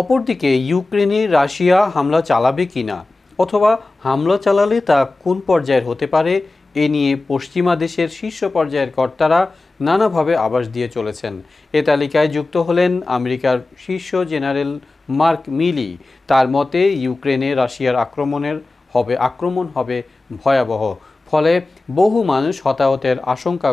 অপরদিকে, ইউক্রেনে রাশিয়া হামলা চালাবে কিনা অথবা হামলা চালালে তা কোন পর্যায়ের হতে পারে, এ নিয়ে পশ্চিমা দেশের শীর্ষ পর্যায়ের কর্তারা নানাভাবে আভাস দিয়ে চলেছেন। এ তালিকায় যুক্ত হলেন আমেরিকার শীর্ষ জেনারেল মার্ক মিলি। তার মতে, ইউক্রেনে রাশিয়ার আক্রমণের হবে, আক্রমণ হবে ভয়াবহ। ফলে বহু মানুষ হতাহতের আশঙ্কা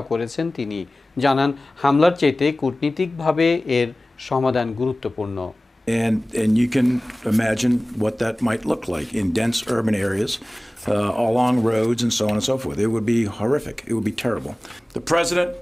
করেছেন তিনি। জানান, হামলার চাইতে কূটনীতিকভাবে এর সমাধান গুরুত্বপূর্ণ। And, and you can imagine what that might look like in dense urban areas, uh, along roads, and so on and so forth. It would be horrific. It would be terrible. The President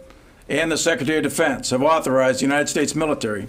and the Secretary of Defense have authorized the United States military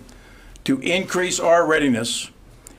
to increase our readiness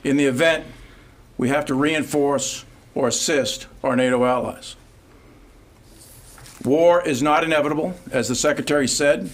in the event we have to reinforce or assist our NATO allies. War is not inevitable, as the Secretary said.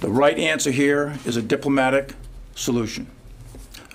The right answer here is a diplomatic solution.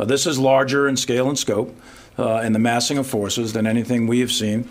Uh, this is larger in scale and scope uh, and the massing of forces than anything we have seen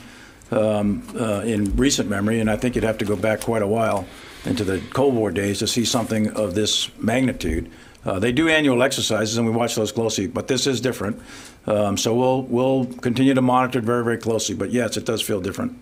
um, uh, in recent memory, and I think you'd have to go back quite a while into the Cold War days to see something of this magnitude. Uh, they do annual exercises, and we watch those closely, but this is different. Um, so we'll we'll continue to monitor it very very closely. But yes, it does feel different.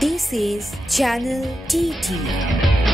This is Channel TT.